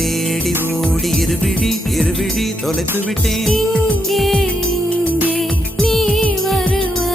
தேடி ஓடி இருவிழி இருவிழி தொலைத்து விட்டேன். இங்கே இங்கே நீ வருவா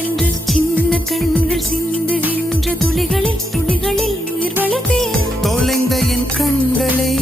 என்று சின்ன கண்கள் சிந்துகின்ற துளிகளில் துளிகளில் உயிர் வளர்த்தேன். தொலைந்த என் கண்களை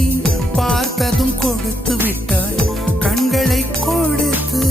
பார்த்ததும் கொடுத்து விட்டாய். கண்களை கொடுத்து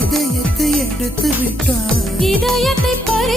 இதயத்தை எடுத்து விட்டாய். இதயத்தை பறி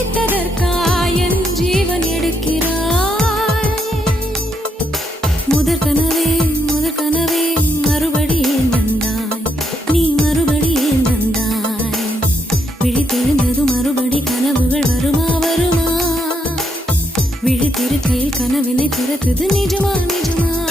கனவினை கனவினை நிஜமா நிஜமா?